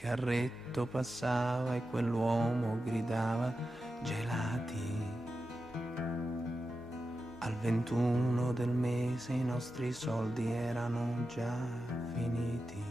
carretto passava e quell'uomo gridava gelati. Al 21 del mese i nostri soldi erano già finiti.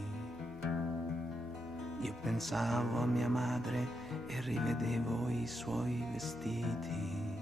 Io pensavo a mia madre e rivedevo i suoi vestiti.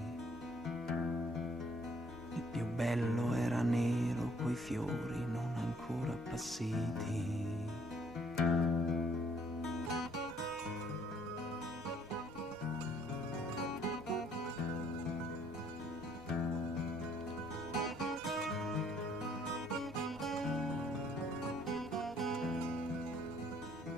Il più bello era nero, coi fiori non ancora appassiti.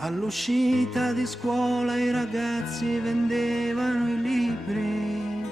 All'uscita di scuola i ragazzi vendevano i libri.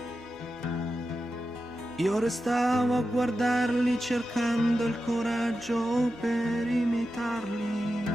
Io restavo a guardarli cercando il coraggio per imitarli.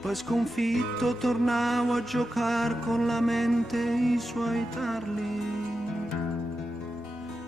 Poi sconfitto tornavo a giocare con la mente i suoi tarli.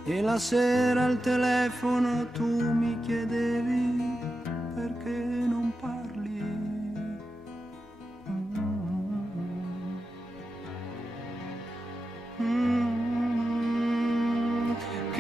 E la sera al telefono tu mi chiedevi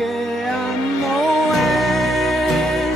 che anno è?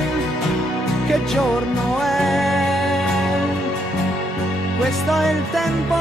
Che giorno è? Questo è il tempo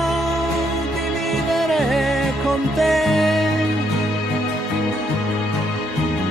di vivere con te.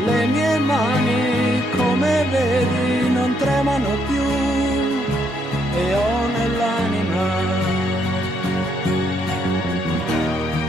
Le mie mani, come vedi, non tremano più e ho nell'anima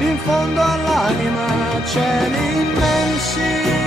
in fondo all'anima cieli immensi e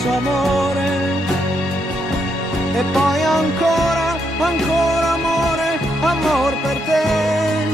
immenso amore. E poi ancora, ancora amore, amor per te.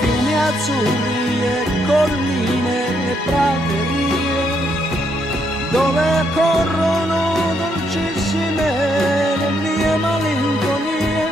Fiumi azzurri e colline e praterie dove corrono dolcissime le mie malinconie.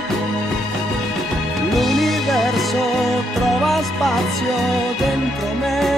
L'universo trova spazio dentro me.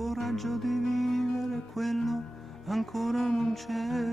Coraggio di vivere quello ancora non c'è.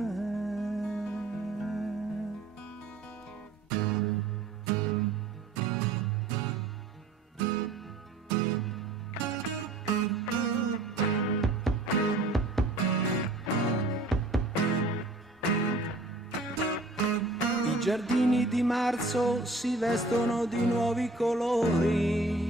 I giardini di marzo si vestono di nuovi colori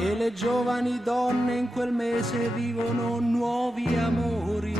e le giovani donne in quel mese vivono nuovi amori.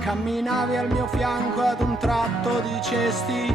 Camminavi al mio fianco ad un tratto dicesti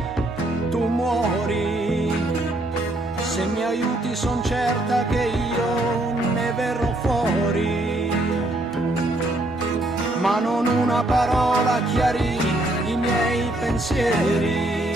tu muori. Se mi aiuti son certa che io ne verrò fuori ma non una parola chiarì i miei pensieri.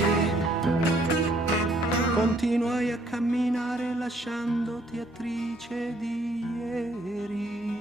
Continuai a camminare lasciandoti attrice di ieri.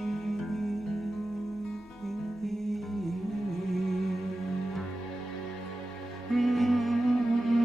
Mm,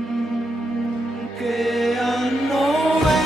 che anno è?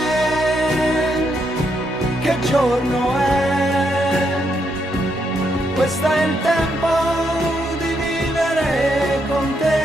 Che giorno è? questo è il tempo di vivere con te.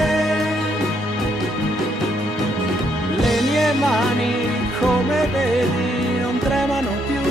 Le mie mani, come vedi, non tremano più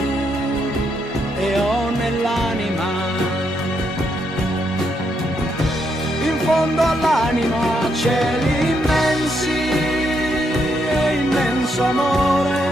e ho nell'anima. In fondo all'anima cieli immensi e immenso amore.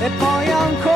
E poi ancora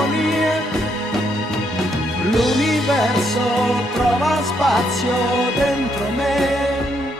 malinconie. L'universo trova spazio dentro me,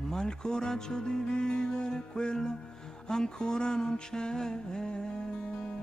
ma il coraggio di vivere quello ancora non c'è.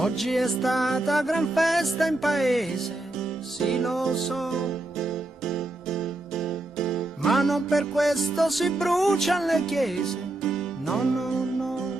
Oggi è stata gran festa in paese, sì lo so. Ma non per questo si bruciano le chiese, no, no, no.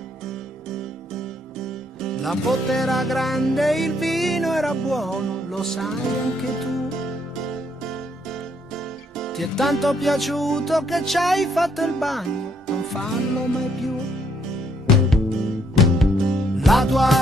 La botte era grande, il vino era buono, lo sai anche tu. Ti è tanto piaciuto che ci hai fatto il bagno, non farlo mai più. La tua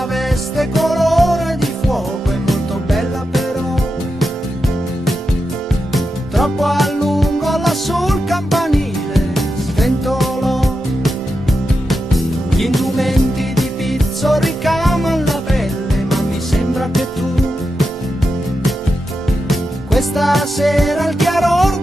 Questa sera il chiaror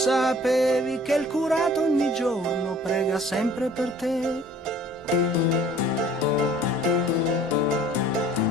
sapevi che il curato ogni giorno prega sempre per te.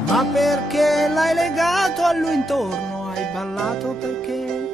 Ma perché l'hai legato a lui intorno, hai ballato perché?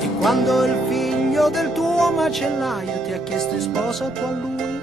E quando il figlio del tuo macellaio ti ha chiesto in sposa tu a lui,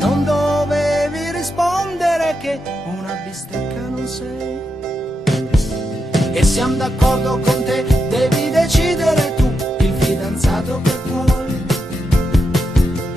non dovevi rispondere che una bistecca non sei siamo d'accordo con te, devi decidere tu il fidanzato che vuoi.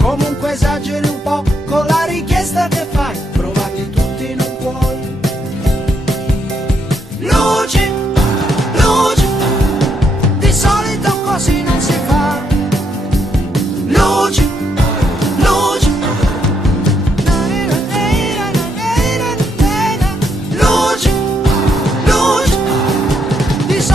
Comunque esageri un po' con la richiesta che fai, prova che tutti non puoi. Luci,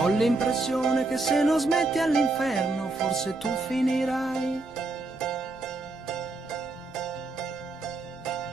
Ho l'impressione che se non smetti all'inferno forse tu finirai.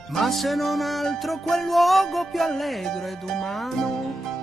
Ma se non altro quel luogo più allegro ed umano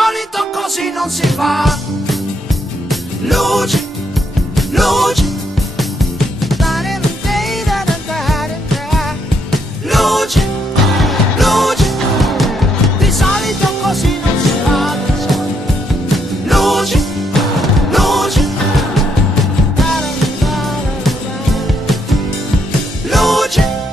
solito così non si fa. Luci,